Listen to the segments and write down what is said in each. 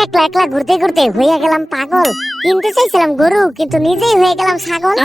একলা একলা ঘুরতে ঘুরতে হয়ে গেলাম পাগল। কিনতে চাইছিলাম গরু কিন্তু নিজেই হয়ে গেলাম ছাগল।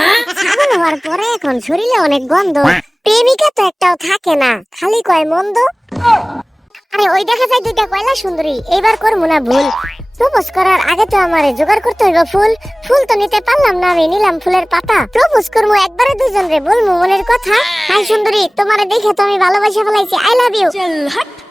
ছাগল হওয়ার পরে এখন শরীরে অনেক গন্ধ। প্রেমিকা তো একটাও থাকে না খালি কয় মন্দ। আরে ওই দেখা যায় দুইটা কয়লা সুন্দরী এবার করব না ভুল। প্রপোজ করার আগে তো আমার জোগাড় করতে হইব ফুল। ফুল তো নিতে পারলাম না আমি নিলাম ফুলের পাতা। প্রপোজ করব একবারে দুজন রে বলব মনের কথা। হাই সুন্দরী তোমারে দেখে তো আমি ভালোবাসা ফেলাইছি আই লাভ ইউ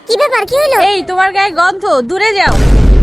কি ব্যাপার কি হইল? এই তোমার গায়ে গন্ধ দূরে যাও।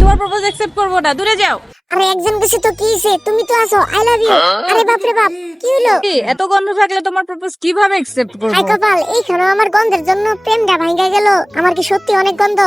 তোমার প্রপোজ অ্যাকসেপ্ট করব না। দূরে যাও। আরে একজন বসে তো কি হইছে? তুমি তো আছো। আই লাভ ইউ আরে বাপ রে বাপ। কি হইল কি, এত গন্ধ থাকলে তোমার প্রপোজ কীভাবে অ্যাকসেপ্ট হাই কপাল এইখানে আমার গন্ধের জন্য প্রেমটা ভাঙ্গা গেল। আমার কি সত্যি অনেক গন্ধ?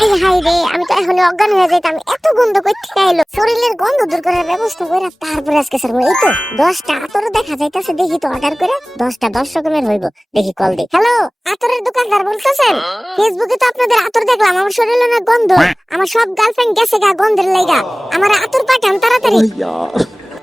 আই হাই রে আমি তো এখন অজ্ঞান হয়ে যাইতাম। এত গন্ধ কই থেকে আইলো? শরীরের গন্ধ দূর করার ব্যবস্থা কইরা তারপরে আজকে স্যার এই তো দশটা আতর দেখা যাইতাছে দেখি তো অর্ডার করে দশটা দশ রকমের হইব। দেখি কল দি হ্যালো আতরের দোকানদার বলতেছেন? ফেসবুকে তো আপনাদের আতর দেখলাম আমার শরীরে অনেক গন্ধ। আমার সব গার্লফ্রেন্ড গেছে গা গন্ধের লাইগা। আমার আতর পাঠান তাড়াতাড়ি।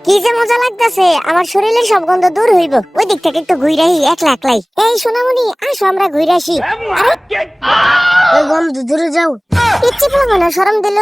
কি যে মজা লাগতেছে আমার শরীরের সব গন্ধ দূর হইব। ওই দিক থেকে একটু ঘুরাই একলা একলাই। এই সোনামণি আসো আমরা ঘুরে আসি। আরে ওই গন্ধ দূরে যাও। পিচ্ছি ফেলাবো না সরম দিল।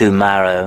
Tomorrow.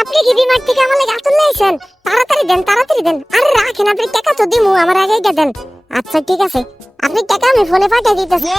আপনি কি বিমার থেকে আমার লাগে আতুল লাইছেন তাড়াতাড়ি দেন তাড়াতাড়ি দেন। আরে রাখেন আপনি টাকা তো দিমু আমার আগে এটা দেন। আচ্ছা ঠিক আছে। আপনি টাকা আমি ফোনে পাঠিয়ে দিতেছি।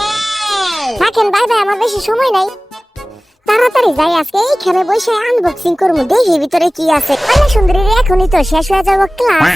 রাখেন বাই বাই আমার বেশি সময় নাই। তাড়াতাড়ি যাই আজকে এইখানে বসে আনবক্সিং করব। দেখি ভিতরে কি আছে। কয়লা সুন্দরীর এখনই তো শেষ হয়ে যাব ক্লাস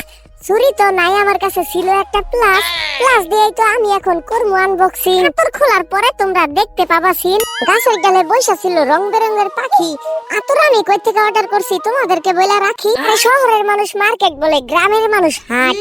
চুরি তো নাই আমার কাছে ছিল একটা প্লাস প্লাস দিয়েই তো আমি এখন করব আনবক্সিং আতর খোলার পরে তোমরা দেখতে পাবা সিন। গাছের ডালে বৈশা ছিল রং বেরঙের পাখি। আতর আমি কই থেকে অর্ডার করছি তোমাদেরকে বলে রাখি। শহরের মানুষ মার্কেট বলে গ্রামের মানুষ হাট।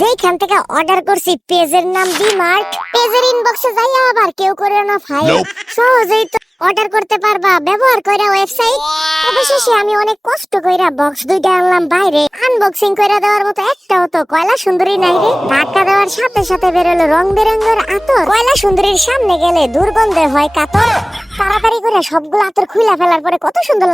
যেইখান থেকে অর্ডার করছি পেজের নাম ডি ডিমার্ট পেজের ইনবক্সে যাই আবার কেউ করে না ফাইল সহজেই তো অর্ডার করতে পারবা। ব্যবহার করে ওয়েবসাইট অবশেষে আমি অনেক কষ্ট কইরা বক্স দুইটা আনলাম বাইরে। আনবক্সিং কইরা দেওয়ার মতো একটাও তো কয়লা সুন্দরী নাই রে। ধাক্কা দেওয়ার সাথে সাথে বেরোলো রং বেরঙের আতর। কয়লা সুন্দরীর সামনে গেলে দুর্গন্ধে হয় কাতর। তাড়াতাড়ি করে সবগুলো আতর খুলা ফেলার পরে কত সুন্দর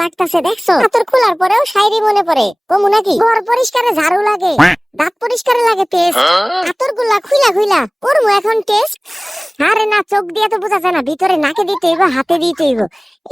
লাগতাছে দেখছ? আতর খোলার পরেও শাইরি মনে পড়ে। কমু নাকি? ঘর পরিষ্কারে ঝাড়ু লাগে। দাঁত পরিষ্কারে লাগে পেস্ট আতরগুলা খুইলা খুইলা করব এখন টেস্ট আরে না চোখ দিয়ে তো বোঝা যায় না ভিতরে নাকে দিতে হইব হাতে দিতে হইব।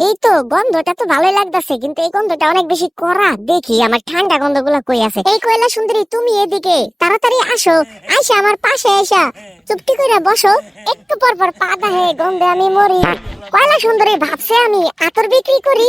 এই তো গন্ধটা তো ভালোই লাগতেছে কিন্তু এই গন্ধটা অনেক বেশি কড়া। দেখি আমার ঠান্ডা গন্ধগুলো কই আছে। এই কয়লা সুন্দরী, তুমি এদিকে তাড়াতাড়ি আসো। আইসা আমার পাশে আইসা। চুপটি করে বসো। একটু পর পর পা দাহে গন্ধে আমি মরি। কয়লা সুন্দরী ভাবছে আমি, আতর বিক্রি করি।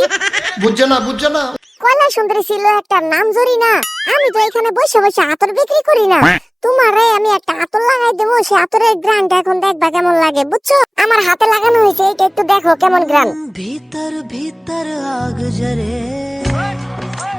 বুঝছ না বুঝছ না। কয়লা সুন্দরী ছিল একটা নাম জরি না। আমি তো এখানে বসে বসে আতর বিক্রি করি না। হ্যাঁ। তোমারে আমি একটা আতর লাগাই দেবো সে আতরের গ্রানটা এখন দেখবা কেমন লাগে বুঝছ? আমার হাতে লাগানো হয়েছে এটা একটু দেখো কেমন গ্রান। ভিতর ভিতর আগ জরে।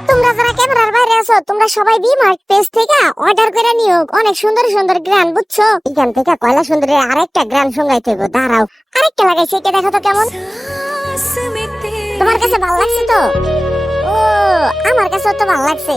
তোমরা যারা ক্যামেরার বাইরে আছো তোমরা সবাই বি মার্ক পেজ থেকে অর্ডার করে নিও। অনেক সুন্দর সুন্দর গ্রান বুঝছ? এখান থেকে কয়লা সুন্দরী আরেকটা গ্রান সঙ্গাই থেকে দাঁড়াও। আরেকটা লাগাইছে এটা দেখো তো কেমন। তোমার কাছে ভালো লাগছে তো? আমার কাছে তো ভালো লাগছে।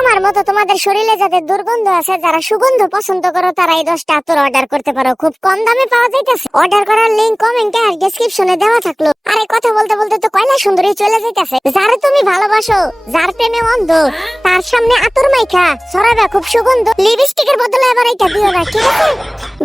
আমার মতো তোমাদের শরীরে যাদের দুর্গন্ধ আছে, যারা সুগন্ধ পছন্দ করো, তারা এই দশটা আতর অর্ডার করতে পারো। খুব কম দামে পাওয়া যাইতেছে। অর্ডার করার লিংক কমেন্টে আর ডেসক্রিপশনে দেওয়া থাকল। আরে কথা বলতে বলতে তো কয়লা সুন্দরী চলে যাইতেছে। যারে তুমি ভালোবাসো, যার প্রেমে অন্ধ, তার সামনে আতর মাইখা, ছড়াবে খুব সুগন্ধ। লিপস্টিকের বদলে এবার এটা দিও না ঠিক আছে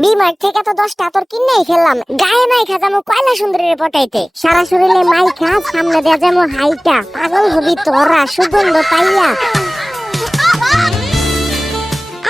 বিমার থেকে তো দশটা আতর কিনেই ফেললাম। গায়ে মাইখা যাব কয়লা সুন্দরীর পটাইতে। সারা শরীরে মাইখা সামনে দেওয়া যাব হাইটা। পাগল হবি তোরা সুগন্ধ পাইয়া।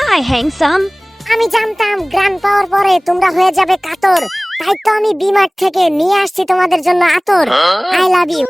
আই হ্যাংসাম। আমি জানতাম গ্রান পাওয়ার পরে তোমরা হয়ে যাবে কাতর। তাই তো আমি বিমার থেকে নিয়ে আসছি তোমাদের জন্য আতর। আই লাভ ইউ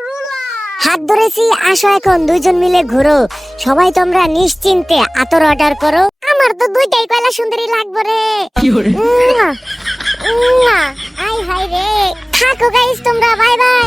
হাত ধরেছি আসো এখন দুইজন মিলে ঘুরো। সবাই তোমরা নিশ্চিন্তে আতর অর্ডার করো। আমার তো দুইটাই কয়লা সুন্দরী লাগবে রে। আই হাই রে। থাকো গাইস তোমরা বাই বাই